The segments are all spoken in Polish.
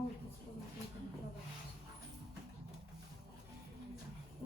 Na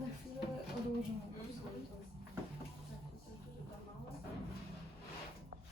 chwilę odłożymy.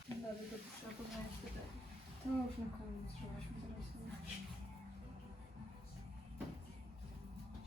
Dobra, to trzeba poznać tutaj. To już na koniec, żebyśmy teraz.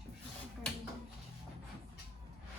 Się wszystko powinno zmieścić.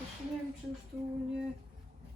Jeszcze nie wiem, czy już tu nie...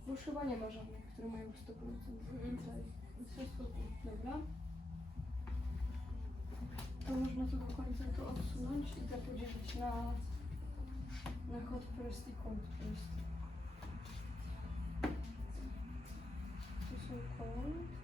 Bo już chyba nie ma żadnych, które mają 100% tutaj. Dobra. To można tu do końca to odsunąć i to podzielić na, na hot press i cold press. Tu są cold.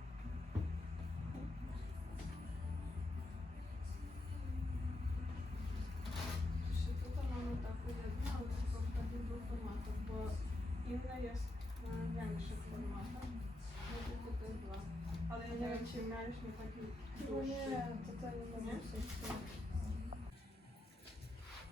No nie, totalnie nie.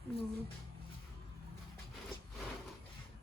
Dobra.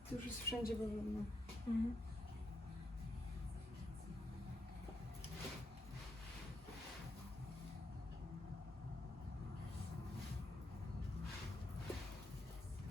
To już jest wszędzie wygodne. Mhm.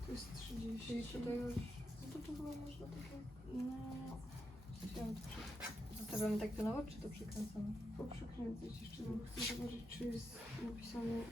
To jest 30. Czyli tutaj już No to, to chyba można trochę... No... To zostawiamy tak pionowo, czy to przykręcamy? poprzekręcać jeszcze, bo chcę zobaczyć, czy jest napisane...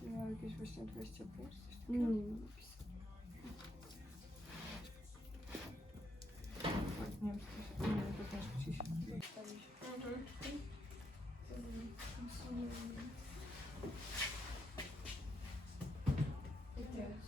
Tu miał jakieś właśnie 25, coś takiego? Nie, nie ma napisane. Tak, nie wiem, czy to się... Nie, to też ci się. Mhm. I teraz.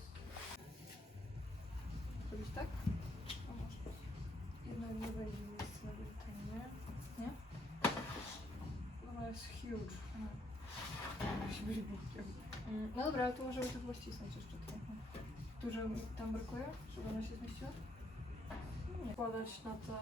Zrobić tak? Jednak nie będzie miejsca na wytanie. Nie? Musi być bokiem. Mm, No dobra, ale tu możemy to chyba ścisnąć jeszcze trochę. Dużo mi tam brakuje? Żeby ona się zmieściła? Nie. Wkładać na te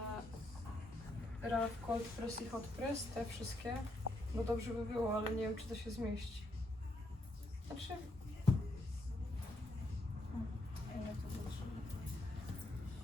RAW Cold Press i Hot Press, te wszystkie. Bo dobrze by było, ale nie wiem, czy to się zmieści. Znaczy... Ile to potrzeba?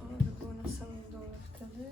One by były na samym dole wtedy.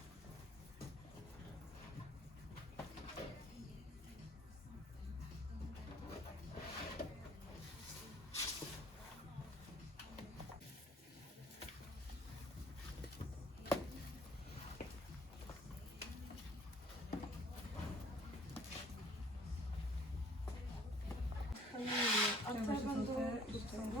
No?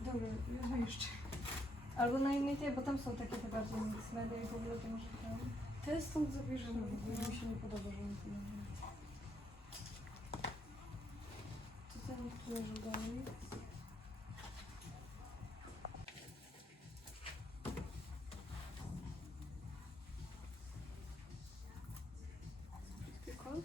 Dobra, jeszcze. Albo na innej tej, bo tam są takie te bardziej mix media i w ogóle to może tam... Te stąd zabierzemy, bo mi się nie podoba, że one tu leżą. To ten, który leży dalej. Wszystkie kol?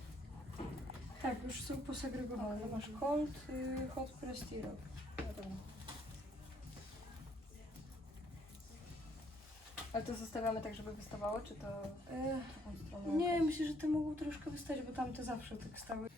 Tak, już są posegregowane. Okej. Masz cold, y, hot press i rock. Wiadomo. Ale to zostawiamy tak, żeby wystawało, czy to w drugą stronę? nie, myślę, że te mogą troszkę wystać, bo tamte zawsze tak stały.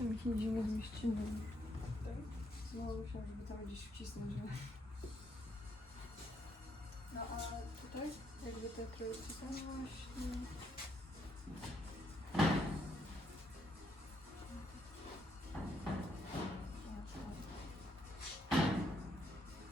Mi nigdzie nie zmieścimy? Znowu myślałam, żeby tam gdzieś wcisnąć, że... No a tutaj? Jakby te trójki No właśnie...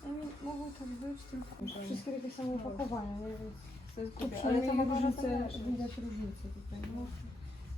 Mean, mogą tak być, tylko wszystkie takie same opakowania, nie? Więc to jest głupie, ale to razem leżeć. widać różnicę tutaj, no.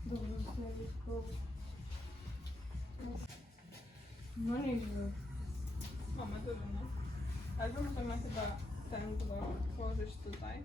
Dobrze, zastanawiam tylko... No nieźle. Mamy dużo, no. Ale to możemy chyba ten blok położyć tutaj.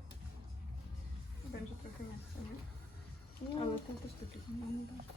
Będzie trochę miejsca, nie? No, Ale ten też taki. no, no, tak.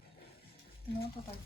No to tak,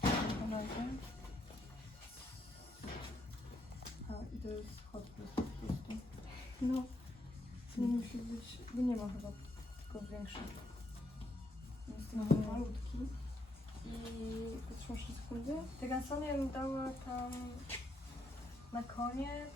to na razie. A, i to jest hot po prostu. No. Nie musi być, bo nie ma chyba tylko większych. Jest Mhm. malutki. I potrzymasz na sekundę. Te gansony ja bym dała tam na koniec.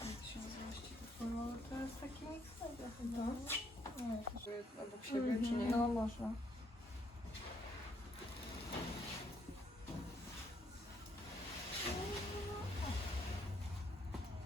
Jak to się nazywa? Bo to jest taki mix chyba. Nie, to jest obok siebie, czy nie? No, można.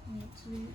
Nie, czyli...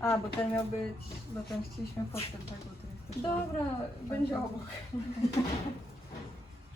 A, bo ten miał być, bo ten chcieliśmy fotel, tak? Bo ten Dobra, będzie obok.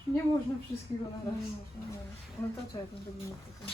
nie można wszystkiego na raz. nie można, nie. No to czekaj, to zrobimy fotel.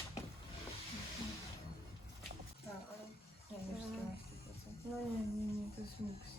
A, ale nie, nie na 100%. No nie, nie, nie, to jest miks.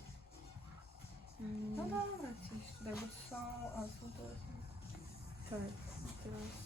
Mm, No dobra, coś tutaj, bo są, a są to... Tak, teraz.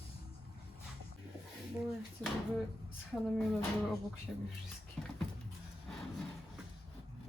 Bo ja chcę, żeby z Hanamiole były obok siebie wszystkie.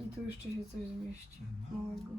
I tu jeszcze się coś zmieści małego.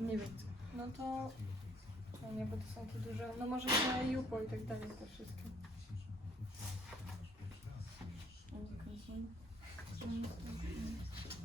Nie wiem co. No to... No nie, bo to są te duże, no może te Jupo i tak dalej, te wszystkie.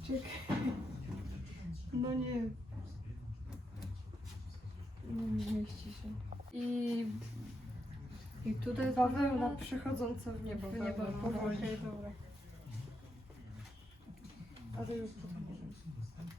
Czekaj. No nie. No nie zmieści się. I I tutaj bawełna przechodząca w niebo. w niebo, no, powoli. okej, dobra. Ale już potem.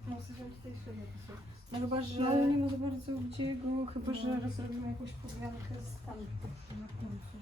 No sensie tutaj to są. No chyba, że... No ale nie ma za bardzo gdzie go, chyba że No. rozrobimy jakąś podmiankę z tam na końcu.